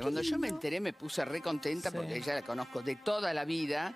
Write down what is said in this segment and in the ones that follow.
cuando yo me enteré me puse re contenta porque ella la conozco de toda la vida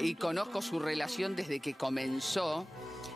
y conozco su relación desde que comenzó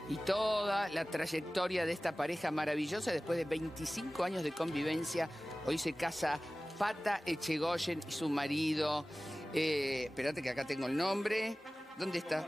y toda la trayectoria de esta pareja maravillosa después de 25 años de convivencia. Hoy se casa Pata Echegoyen y su marido. Eh, espérate que acá tengo el nombre. ¿Dónde está?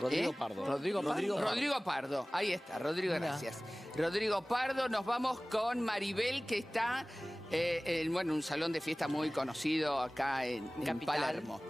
Rodrigo ¿Eh? Pardo. Rodrigo Rodrigo, Pardo. Pardo, ahí está, Rodrigo, gracias. Rodrigo Pardo, nos vamos con Maribel, que está eh, en bueno, un salón de fiesta muy conocido acá en. Palermo.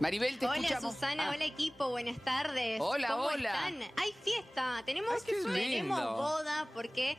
Maribel, te Hola escuchamos. Susana, Ah, hola equipo, buenas tardes. Hola, ¿Cómo hola. están? Hay fiesta, tenemos, Ay, tenemos boda porque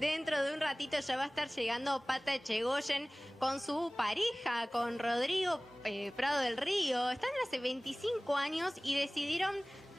dentro de un ratito ya va a estar llegando Pata Echegoyen con su pareja, con Rodrigo eh, Prado del Río. Están hace 25 años y decidieron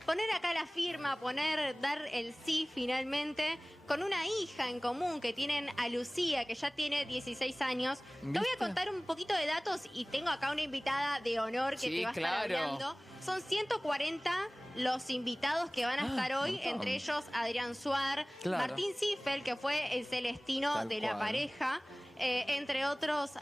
poner acá la firma, poner, dar el sí finalmente con una hija en común que tienen a Lucía, que ya tiene 16 años. Te voy a contar un poquito de datos y tengo acá una invitada de honor que Sí, te va a claro. estar hablando. Son 140 los invitados que van a Ah, estar hoy, montón. entre ellos Adrián Suar, Claro. Martín Zifel, que fue el celestino Tal de la cual. pareja, eh, entre otros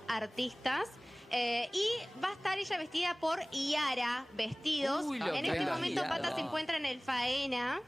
artistas. Eh, y va a estar ella vestida por Iara Vestidos. Uy, en este es momento Iara. Pata se encuentra en el Faena.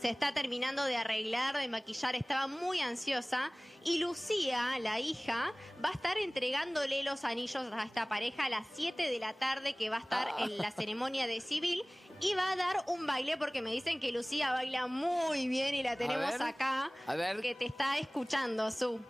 Se está terminando de arreglar, de maquillar, estaba muy ansiosa. Y Lucía, la hija, va a estar entregándole los anillos a esta pareja a las 7 de la tarde, que va a estar en la ceremonia de civil. Y va a dar un baile, porque me dicen que Lucía baila muy bien y la tenemos ver, acá. a ver. Que te está escuchando, Su.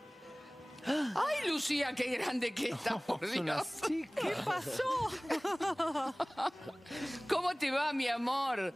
Ay, Lucía, qué grande que está, por Dios. ¿Qué pasó? ¿Cómo te va, mi amor?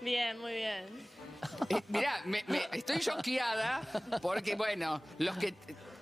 Bien, muy bien. Eh, mirá, me- me- estoy choqueada porque, bueno, los que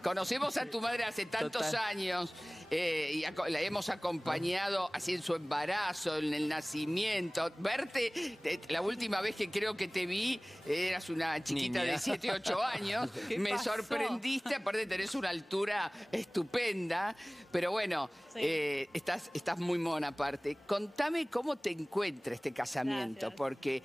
conocemos a tu madre hace tantos Total. años eh, y aco- la hemos acompañado así en su embarazo, en el nacimiento, verte, te- la última vez que creo que te vi, eras una chiquita Niña. de 7, 8 años, ¿Qué me pasó? sorprendiste, aparte tenés una altura estupenda, pero bueno, Sí. eh, estás, estás muy mona aparte. Contame cómo te encuentra este casamiento, Gracias. porque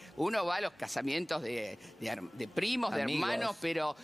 uno va a los casamientos de, de primos, de hermanos, pero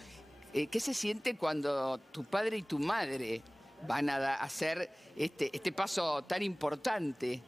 eh, ¿qué se siente cuando tu padre y tu madre van a hacer este, este paso tan importante?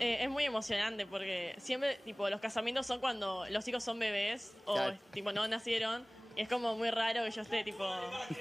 Eh, es muy emocionante porque siempre, tipo, los casamientos son cuando los hijos son bebés o, Claro. tipo, no nacieron. Y es como muy raro que yo esté, tipo,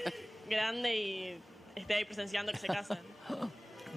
grande y esté ahí presenciando que se casan.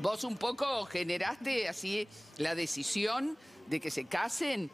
¿Vos un poco generaste así la decisión de que se casen?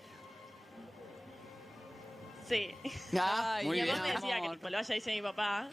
Sí. Ah, Ay, muy mi bien. mamá me decía que tipo, lo vaya a decir mi papá.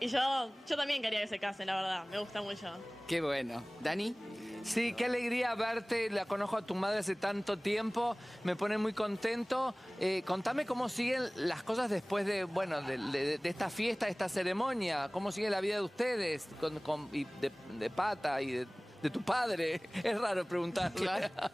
Y yo, yo también quería que se casen, la verdad. Me gusta mucho. Qué bueno. ¿Dani? Sí, qué alegría verte. La conozco a tu madre hace tanto tiempo. Me pone muy contento. Eh, contame cómo siguen las cosas después de, bueno, de, de- de esta fiesta, de esta ceremonia. ¿Cómo sigue la vida de ustedes? Con, con- y de, de pata y de, de tu padre. Es raro preguntarle. Claro.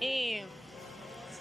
Y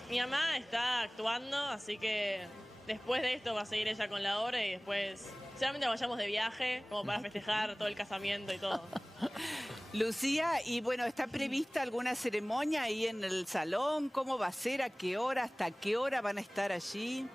mi mamá está actuando, así que después de esto va a seguir ella con la obra y después seguramente vayamos de viaje como para festejar todo el casamiento y todo. Lucía, y bueno, ¿está prevista alguna ceremonia ahí en el salón? ¿Cómo va a ser? ¿A qué hora? ¿Hasta qué hora van a estar allí?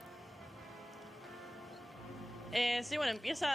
Eh, sí, bueno, empieza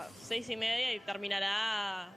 a seis y media y terminará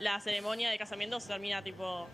la ceremonia de casamiento, se termina tipo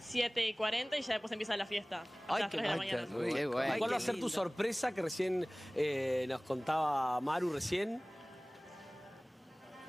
7 y 40 y ya después empieza la fiesta. Ay, las qué 3 de la ay, qué mañana. Qué bueno. ¿Cuál va a ser tu sorpresa que recién eh, nos contaba Maru recién?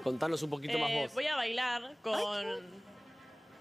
Contanos un poquito más Eh, vos. voy a bailar con.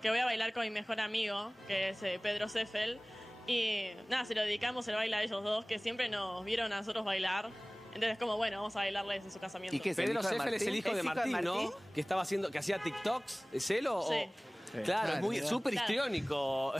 que voy a bailar con mi mejor amigo, que es eh, Pedro Seffel. Y nada, se lo dedicamos el baile a ellos dos, que siempre nos vieron a nosotros bailar. Entonces, como bueno, vamos a bailarles en su casamiento. ¿Y qué es Pedro Seffel es el hijo de ¿Es hijo de Martín, ¿no? Martín? Que estaba haciendo, que hacía TikToks, ¿es él o? Sí. o- Claro, es muy Claro. súper Claro. histriónico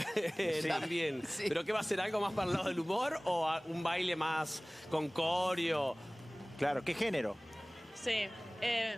también. Sí. ¿Pero qué va a ser? ¿Algo más para el lado del humor o un baile más con coreo? Claro, ¿qué género? Sí. eh,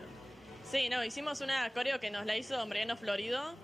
sí, no, hicimos una coreo que nos la hizo Mariano Florido.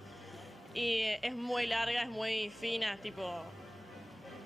Y es muy larga, es muy fina, tipo.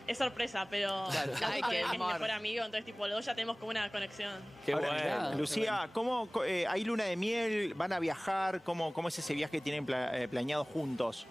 Es sorpresa, pero. Claro. la Ay, qué es amor. mejor amigo, entonces, tipo, los dos ya tenemos como una conexión. Qué Ahora, bueno. Lucía, ¿cómo eh, hay luna de miel? ¿Van a viajar? ¿Cómo, cómo es ese viaje que tienen pla- eh, planeado juntos?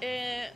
Eh,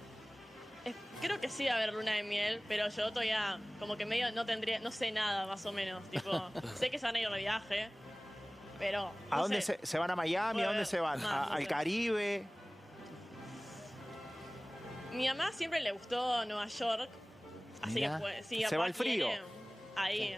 es- creo que sí va a haber luna de miel, pero yo todavía como que medio no tendría, no sé nada más o menos. Tipo, sé que se van a ir de viaje, pero. ¿A dónde sé. se, se van a Miami? ¿A dónde se van? No, ¿A- no ¿Al sé. Caribe? Mi mamá siempre le gustó Nueva York, así Mirá. que pues, si Se va al frío. quiere, ahí,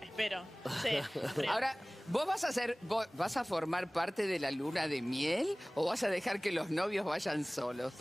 espero. Sí, frío. Ahora, ¿vos vas a ser, vos vas a formar parte de la luna de miel o vas a dejar que los novios vayan solos?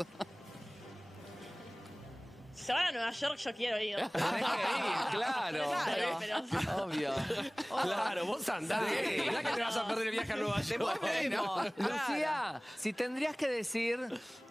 si se van a Nueva York, yo quiero ir. Tenés que ir, claro. Claro, pero- Obvio. Claro, vos andás. Sí. ¿Verdad que te vas a perder el viaje a Nueva York? Lucía, si tendrías que decir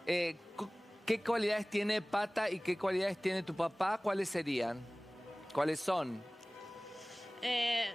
eh, cu- qué cualidades tiene Pata y qué cualidades tiene tu papá, ¿cuáles serían? ¿Cuáles son? Eh,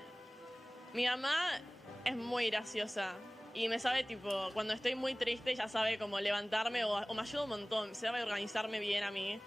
mi mamá es muy graciosa y me sabe, tipo, cuando estoy muy triste, ya sabe cómo levantarme o, o me ayuda un montón, sabe organizarme bien a mí.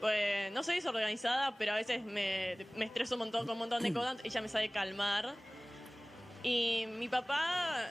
Pues no soy desorganizada, pero a veces me, me estreso un montón con un montón de cosas y ella me sabe calmar. Y mi papá,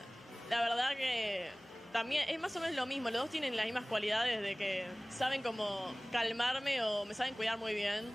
la verdad que también es más o menos lo mismo, los dos tienen las mismas cualidades de que saben cómo calmarme o me saben cuidar muy bien.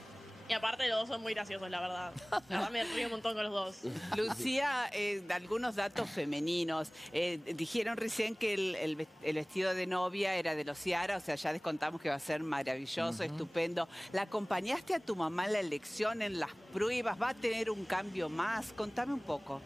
Y aparte los dos son muy graciosos, la verdad. La verdad me río un montón con los dos. Lucía, eh, algunos datos femeninos. Eh, dijeron recién que el, el ves- el vestido de novia era de los Ciara, o sea, ya descontamos que va a ser maravilloso, estupendo. ¿La acompañaste a tu mamá en la elección, en las pruebas? ¿Va a tener un cambio más? Contame un poco.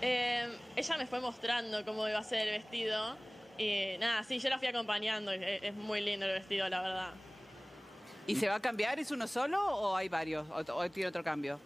Eh, ella me fue mostrando cómo iba a ser el vestido. Y nada, sí, yo la fui acompañando. Es, muy lindo el vestido, la verdad. ¿Y se va a cambiar? ¿Es uno solo o hay varios? ¿O, o tiene otro cambio?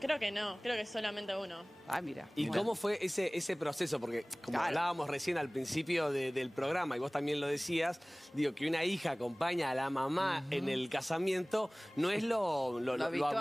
Creo que no, creo que es solamente uno. Ah, mira. ¿Y Bueno. cómo fue ese, ese proceso? Porque como Claro. hablábamos recién al principio de- del programa, y vos también lo decías, digo, que una hija acompaña a la mamá en el casamiento no es lo, lo- Lo lo habitual,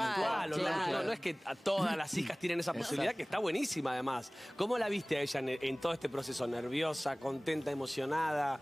no- claro. no, no es que a todas las hijas tienen esa posibilidad, que está buenísima además. ¿Cómo la viste a ella en, en todo este proceso? ¿Nerviosa, contenta, emocionada?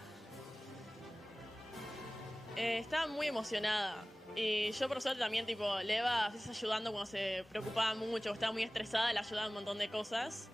Eh, estaba muy emocionada. Y yo por suerte también, tipo, le iba a ayudando cuando se preocupaba mucho, estaba muy estresada, le ayudaba un montón de cosas.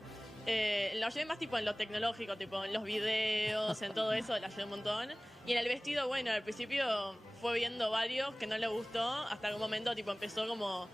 Eh, ayudé más tipo en lo tecnológico, tipo en los videos, en todo eso, la ayudé un montón. Y en el vestido, bueno, al principio fue viendo varios que no le gustó, hasta un momento tipo empezó como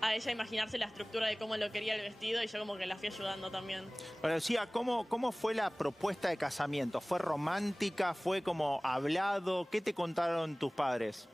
a ella imaginarse la estructura de cómo lo quería el vestido y yo como que la fui ayudando también. Bueno, Lucía, ¿cómo, ¿cómo fue la propuesta de casamiento? ¿Fue romántica? ¿Fue como hablado? ¿Qué te contaron tus padres?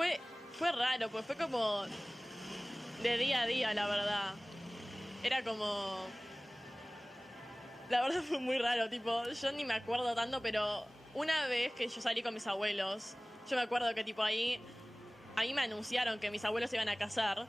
Fue, fue raro, pues fue como de día a día, la verdad. Era como... La verdad fue muy raro, tipo, yo ni me acuerdo tanto, pero una vez que yo salí con mis abuelos, yo me acuerdo que tipo ahí, a mí me anunciaron que mis abuelos se iban a casar.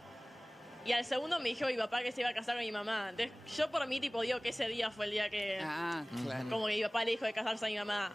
Y al segundo me dijo mi papá que se iba a casar con mi mamá. Entonces, yo por mí, tipo, digo que ese día fue el día que... Ah, claro. Como que mi papá le dijo de casarse a mi mamá.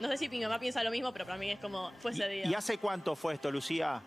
No sé si mi mamá piensa lo mismo, pero para mí es como, fue ese día. ¿Y, hace cuánto fue esto, Lucía?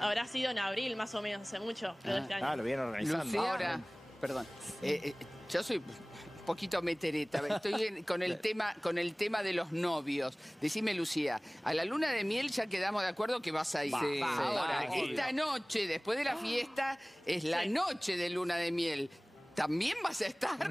Habrá sido en abril, más o menos, hace mucho, creo, de este año. Ah, lo vienen organizando. Lucía. Ahora, perdón, eh, eh, yo soy un poquito metereta, estoy en- con el tema con el tema de los novios. Decime, Lucía, a la luna de miel ya quedamos de acuerdo que vas a ir. Sí, Ahora, sí, esta noche, después de la fiesta, es la Sí. noche de luna de miel. ¿También vas a estar?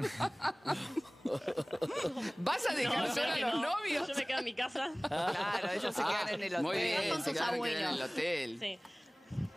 ¿Vas a dejar No, sola a los no. novios? Yo me quedo en mi casa. Claro, ellos se quedan en el hotel. Muy bien, con se sus quedan en abuelos. el hotel. Sí.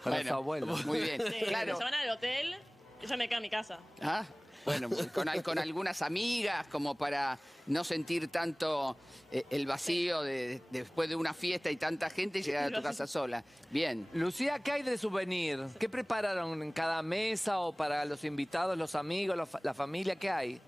Con los Bueno, abuelos. Muy bien, sí. claro. Se van al hotel y yo me quedo en mi casa. Ah, bueno, con, al- con algunas amigas, como para no sentir tanto eh, el vacío de, después de una fiesta y tanta gente y llegar a tu casa sola. Bien. Lucía, ¿qué hay de souvenir? ¿Qué prepararon en cada mesa o para los invitados, los amigos, los la familia? ¿Qué hay?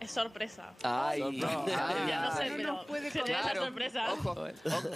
Es sorpresa. Ay, Ah. ya no sé, no pero nos puede Claro, sorpresa. ojo, ojo.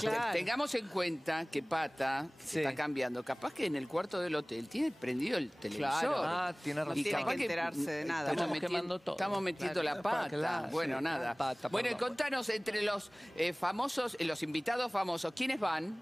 Claro. Tengamos en cuenta que Pata Sí. está cambiando. Capaz que en el cuarto del hotel tiene prendido el televisor. Claro. Ah, tiene razón. Y tiene que enterarse de nada. Estamos, Estamos meti- quemando todo. estamos metiendo Claro. la pata. Claro, bueno, sí, nada. pata, bueno, y contanos entre los eh, famosos, eh, los invitados famosos, ¿quiénes van?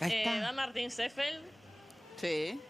Ahí Eh, está. va Martín Seffel Sí.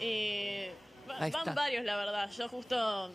y va- Ahí van varios, la verdad. Yo justo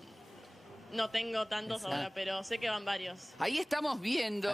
no tengo tantos Exacto. ahora, pero sé que van varios. Ahí estamos viendo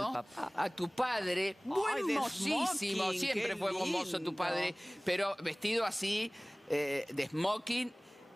a tu padre, Ay, de hermosísimo, smoking, siempre fue hermoso tu padre, pero vestido así, eh, de smoking,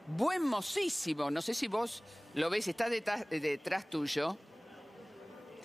buen mocísimo. No sé si vos lo ves, está detrás, detrás tuyo.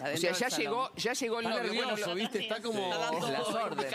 O sea, ya llegó, ya llegó el. Bueno, nervioso, lo- ¿viste? Está como... Está dando Las órdenes.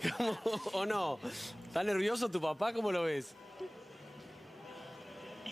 Sí, ¿cómo- ¿O no? ¿Está nervioso tu papá? ¿Cómo lo ves?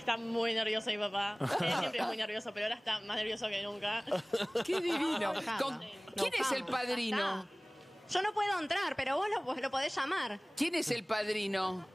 Está muy nervioso mi papá. Él siempre es muy nervioso, pero ahora está más nervioso que nunca. Qué divino. Con-. ¿Quién es el padrino? Yo no puedo entrar, pero vos lo, lo podés llamar. ¿Quién es el padrino?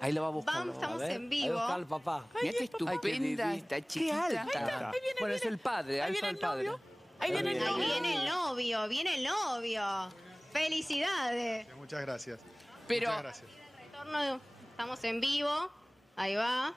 Ahí lo va a buscar. Vamos, lo va a estamos ver. en Ahí vivo. está el papá. Mira qué Ay, qué estupenda esta Qué chiquita. alta. Bueno, es el padre, ahí está el padre. Ahí viene el Ahí novio. viene el novio, viene el novio. Felicidades. Muchas gracias. Pero Muchas gracias. Retorno, estamos en vivo. Ahí va.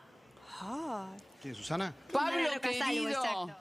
¿Quién, Susana? Pablo querido, exacto.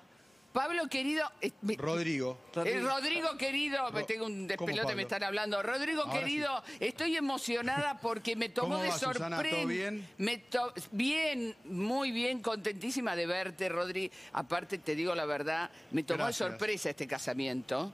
Pablo querido, eh, me- Rodrigo. Eh, Rodrigo querido, me tengo un despelote, Pablo? me están hablando. Rodrigo Ahora querido, estoy emocionada porque me tomó ¿Cómo de va, Susana? sorpresa. ¿Todo bien? Me to- bien, muy bien, contentísima de verte, Rodri. Aparte, te digo la verdad, me tomó Gracias. de sorpresa este casamiento.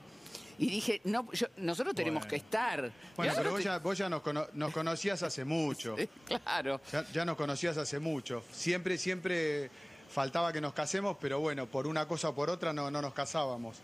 Y dije, no, yo- nosotros tenemos Bueno. que estar. Bueno, pero vos ya, vos ya nos, cono- nos conocías hace mucho. Claro. Ya, ya nos conocías hace mucho. Siempre, siempre faltaba que nos casemos, pero bueno, por una cosa o por otra no, no nos casábamos.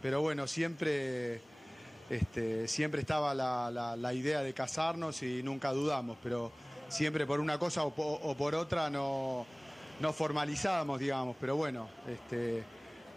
Pero bueno, siempre, este, siempre estaba la, la- la idea de casarnos y nunca dudamos, pero siempre por una cosa o, o por otra no, no formalizábamos, digamos. Pero bueno, este,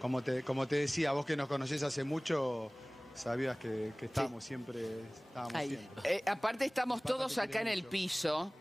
como, te, como te decía, vos que nos conocés hace mucho, sabías que, que estábamos siempre, estábamos Ahí. siempre. Eh, aparte estamos todos acá en el mucho. piso,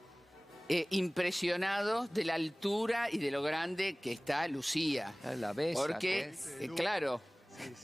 eh, impresionados de la altura y de lo grande que está Lucía. Ah, La besa, Porque, eh, claro,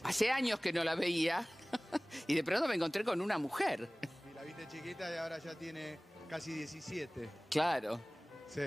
hace años que no la veía y de pronto me encontré con una mujer. Y la viste chiquita y ahora ya tiene casi 17. Claro. Sí.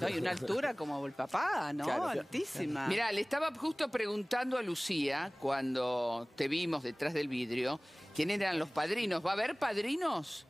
No, hay una altura como el papá, ¿no? Claro. Altísima. Mira, le estaba justo preguntando a Lucía cuando te vimos detrás del vidrio quién eran los padrinos. ¿Va a haber padrinos?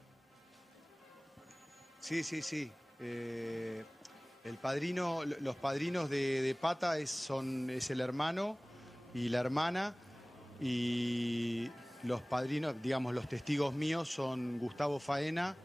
Sí, sí, sí. Eh, el padrino, los padrinos de, de Pata es, son, es el hermano y la hermana. Y los padrinos, digamos, los testigos míos son Gustavo Faena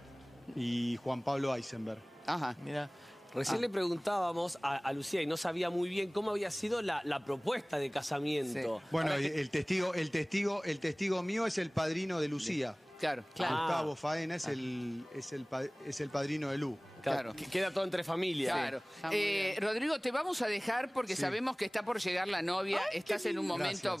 y Juan Pablo Eisenberg. Ajá. Mira. Recién le preguntábamos a, a Lucía y no sabía muy bien cómo había sido la, la propuesta de casamiento. Bueno, Ahora el, testigo, el testigo, el testigo mío es el padrino de Lucía. Claro. Claro. Gustavo Faena es el, es el, es el padrino de Lu. claro. que- Queda todo entre familia. Claro. Eh, Rodrigo, te vamos a dejar porque Sí. sabemos que está por llegar la novia. Estás en un momento Gracias.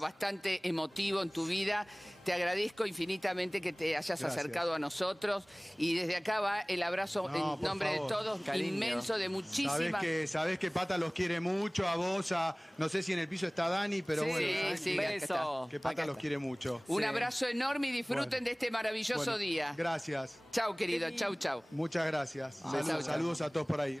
bastante emotivo en tu vida. Te agradezco infinitamente que te hayas Gracias. acercado a nosotros. Y desde acá va el abrazo No, en nombre de todos, Cariño. inmenso, de Sabés muchísimas. que, sabés que Pata los quiere mucho, a vos, a, no sé si en el piso está Dani, pero Sí, bueno, sí, sí, que. Beso. que Pata los quiere mucho. Un Sí. abrazo enorme y disfruten Bueno. de este maravilloso Bueno, día. Gracias, Chau, querido. Chau, chau. muchas gracias. Saludos, chau. saludos a todos por ahí.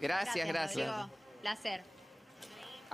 Gracias, gracias. Rodrigo. Placer.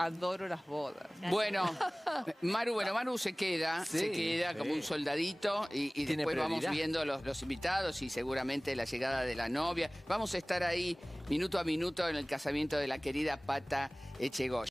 Adoro las bodas. Bueno, Maru, bueno, Maru se queda, Sí, se queda como un soldadito y, después vamos viendo los, los invitados y seguramente la llegada de la novia. Vamos a estar ahí minuto a minuto en el casamiento de la querida Pata Echegoyen.